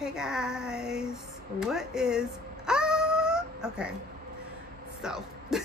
Hey guys, what is up? Okay, so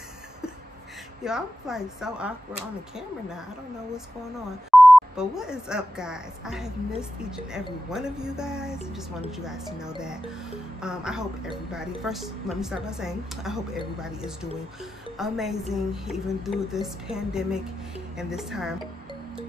y'all like so awkward on the camera now. I don't know what's going on. But what is up guys? I have missed each and every one of you guys. I Just wanted you guys to know that. Um, I hope everybody, first let me start by saying, I hope everybody is doing amazing even through this pandemic and this time.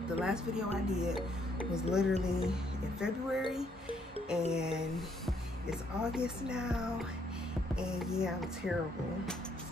The last video I did was literally in February and it's August now and yeah I'm terrible.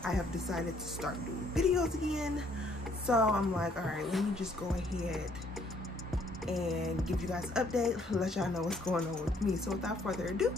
I have decided to start doing videos again. So I'm like all right let me just go ahead and give you guys an update let y'all know what's going on with me. So without further ado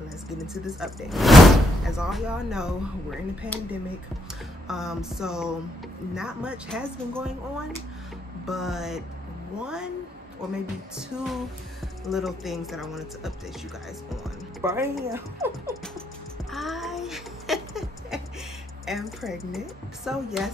let's get into this update. As all y'all know we're in a pandemic. Um, so not much has been going on but one or maybe two little things that I wanted to update you guys on. Bam! I am pregnant. So yes,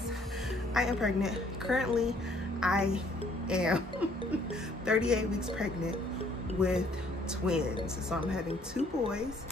I am pregnant. Currently, I am 38 weeks pregnant with twins. So I'm having two boys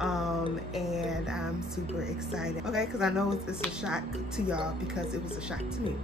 um, and I'm super excited. Okay, because I know it's, it's a shock to y'all because it was a shock to me.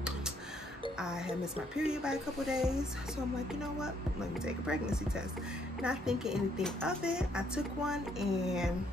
I had missed my period by a couple days. So I'm like, you know what? Let me take a pregnancy test. Not thinking anything of it. I took one and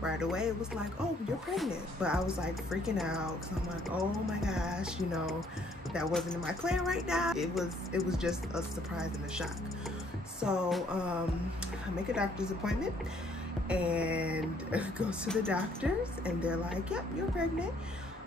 right away it was like, oh, you're pregnant. But I was like freaking out because I'm like, oh my gosh, you know, that wasn't in my plan right now. It was it was just a surprise and a shock. So um, I make a doctor's appointment and go to the doctors and they're like, yep, you're pregnant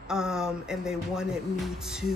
um, and they wanted me to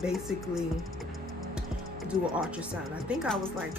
basically do an ultrasound. I think I was like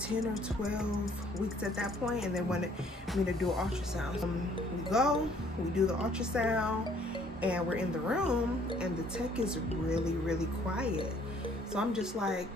10 or 12 weeks at that point and they wanted me to do an ultrasound. Um, we go, we do the ultrasound and we're in the room and the tech is really, really quiet. So I'm just like,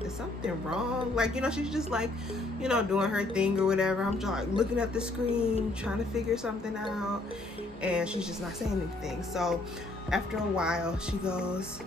is something wrong? Like, you know, she's just like, you know, doing her thing or whatever. I'm just like looking at the screen, trying to figure something out and she's just not saying anything. So after a while, she goes,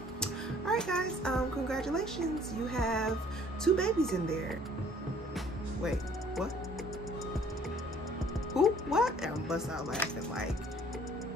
all right guys, um, congratulations. You have two babies in there. Wait, what? Who? What? And I'm bust out laughing like,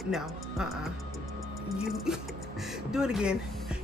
no, uh-uh. You, do it again.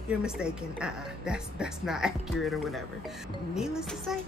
You're mistaken. Uh-uh. That's, that's not accurate or whatever. Needless to say,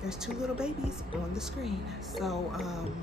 there's two little babies on the screen. So, um,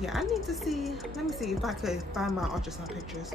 yeah i need to see let me see if i could find my ultrasound pictures.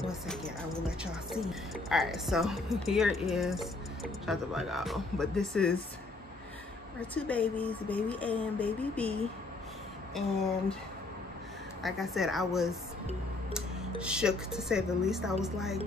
One second i will let y'all see. All right so here is try to black out but this is our two babies baby a and baby b. And like i said i was shook to say the least. I was like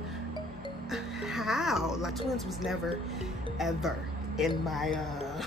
how? Like twins was never ever in my uh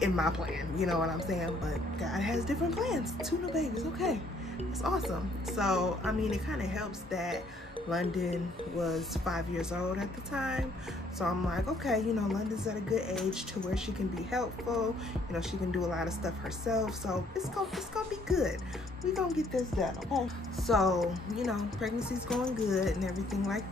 in my plan, you know what I'm saying? But God has different plans. Two new babies, okay. It's awesome. So, I mean, it kind of helps that London was five years old at the time. So I'm like, okay, you know, London's at a good age to where she can be helpful. You know, she can do a lot of stuff herself. So it's gonna, it's gonna be good. We gonna get this done, okay? So, you know, pregnancy's going good and everything like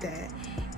that.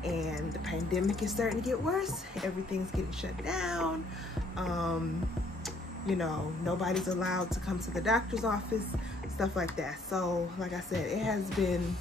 And the pandemic is starting to get worse. Everything's getting shut down. Um, you know, nobody's allowed to come to the doctor's office, stuff like that. So, like I said, it has been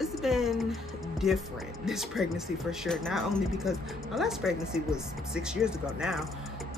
it's been different this pregnancy for sure not only because my last pregnancy was six years ago now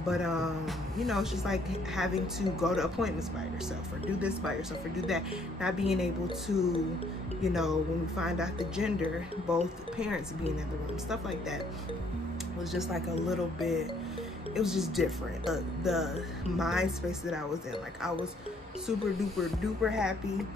but um you know it's just like having to go to appointments by yourself or do this by yourself or do that not being able to you know when we find out the gender both parents being in the room stuff like that was just like a little bit it was just different. Uh, the mind space that i was in like i was super duper duper happy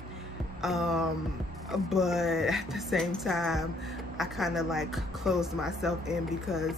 um but at the same time i kind of like closed myself in because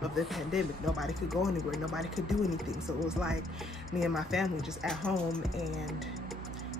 of the pandemic. Nobody could go anywhere. Nobody could do anything. So it was like me and my family just at home and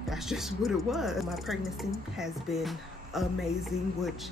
that's just what it was. My pregnancy has been amazing which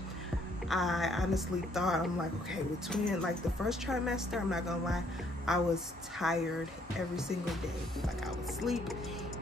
I honestly thought I'm like okay with twin like the first trimester I'm not gonna lie I was tired every single day like I would sleep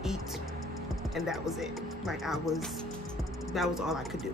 eat and that was it like I was that was all I could do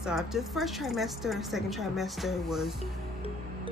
so after the first trimester second trimester was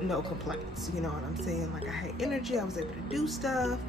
no complaints. You know what I'm saying? Like I had energy, I was able to do stuff.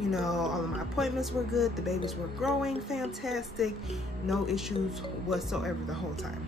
You know, all of my appointments were good. The babies were growing fantastic. No issues whatsoever the whole time.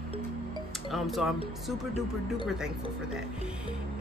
Um, so I'm super duper duper thankful for that.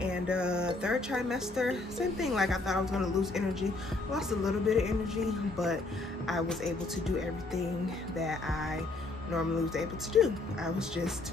And uh, third trimester, same thing. Like I thought I was gonna lose energy. Lost a little bit of energy, but I was able to do everything that I normally was able to do. I was just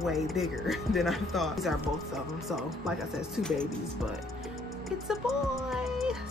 way bigger than I thought. These are both of them. So like I said, it's two babies, but it's a boy.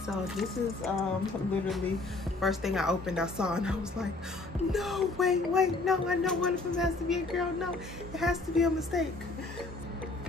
So this is um, literally first thing I opened, I saw and I was like, no, wait, wait, no, I know one of them has to be a girl. No, it has to be a mistake.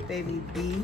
Baby B.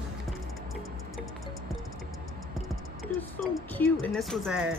Just so cute. And this was at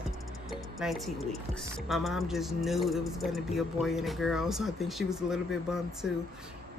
19 weeks. My mom just knew it was going to be a boy and a girl, so I think she was a little bit bummed too.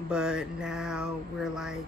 But now we're like,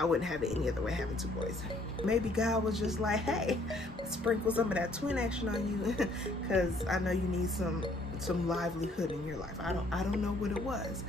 I wouldn't have it any other way having two boys. Maybe God was just like, hey, sprinkle some of that twin action on you because I know you need some some livelihood in your life. I don't I don't know what it was.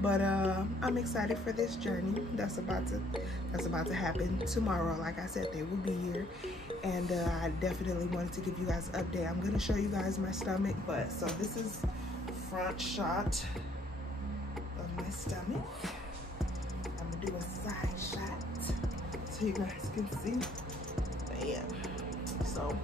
But uh, I'm excited for this journey that's about to that's about to happen tomorrow. Like I said, they will be here. And uh, I definitely wanted to give you guys an update. I'm gonna show you guys my stomach. But so this is front shot so you guys can see. Bam. So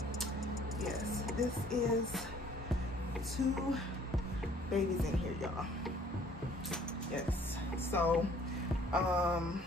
yes, this is two babies in here, y'all. Yes. So um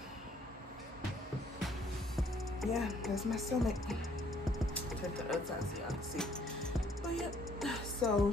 yeah, that's my stomach. Take the other side so y'all can see. But yeah, so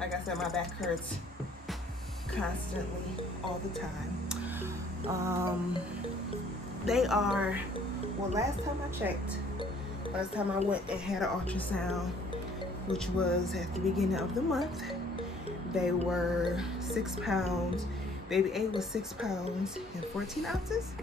like I said, my back hurts constantly all the time. Um, they are, well, last time I checked, last time I went and had an ultrasound, which was at the beginning of the month, they were six pounds. Baby A was six pounds and 14 ounces,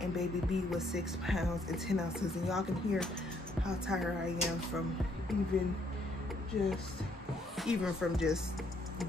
and baby B was six pounds and 10 ounces. And y'all can hear how tired I am from even just, even from just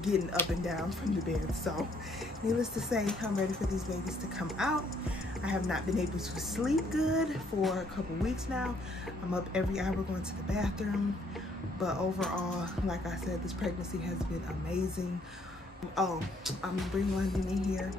getting up and down from the bed. So needless to say, I'm ready for these babies to come out. I have not been able to sleep good for a couple weeks now. I'm up every hour going to the bathroom. But overall, like I said, this pregnancy has been amazing. Oh, I'm gonna bring London in here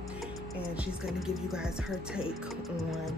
and she's gonna give you guys her take on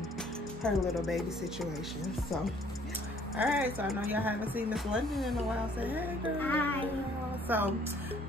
her little baby situation. So, all right, so I know y'all haven't seen Miss London in a while. Say hey, girl. Hi. So,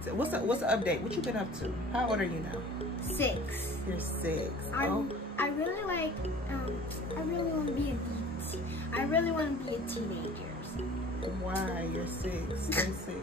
so what's the, what's the update? What you been up to? How old are you now? Six. You're six. I oh, I really like um I really want to be a te- I really want to be a teenager. why? You're six. You're six.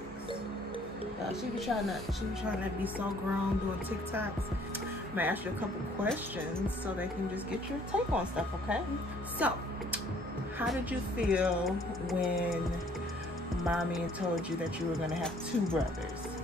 Uh, she be trying to she be trying to be so grown doing TikToks. I'm gonna ask you a couple questions so they can just get your take on stuff, okay? So, how did you feel when mommy told you that you were gonna have two brothers?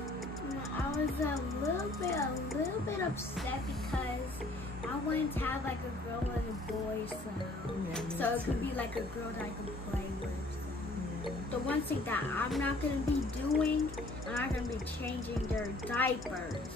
I was a little bit a little bit upset because I wanted to have like a girl and a boy, so Yeah, so it could be like a girl that I could play with. So. The one thing that I'm not gonna be doing, I'm not gonna be changing their diapers.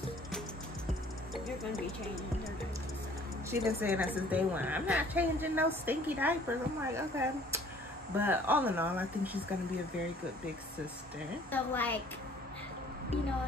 You're gonna be changing their diapers. She been saying that since day one. I'm not changing no stinky diapers. I'm like, okay. But all in all, I think she's gonna be a very good big sister. So like, you know,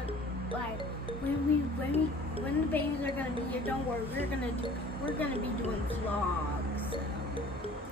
like when we when we when the babies are gonna be here, don't worry, we're gonna do we're gonna be doing vlogs.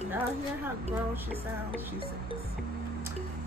Y'all hear how grown she sounds? She six.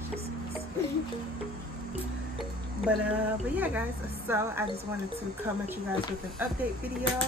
She's six. But uh, but yeah, guys. So I just wanted to come at you guys with an update video,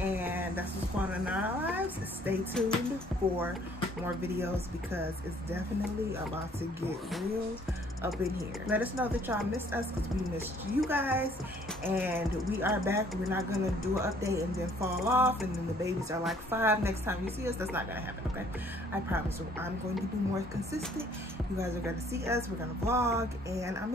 and that's what's going on in our lives. Stay tuned for more videos because it's definitely about to get real up in here. Let us know that y'all missed us because we missed you guys, and we are back. We're not gonna do an update and then fall off, and then the babies are like five. Next time you see us, that's not gonna happen. Okay, I promise. you. I'm going to be more consistent. You guys are gonna see us. We're gonna vlog, and I'm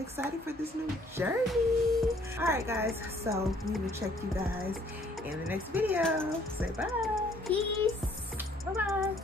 excited for this new journey. All right, guys. So we will check you guys in the next video. Say bye. Peace. Bye bye.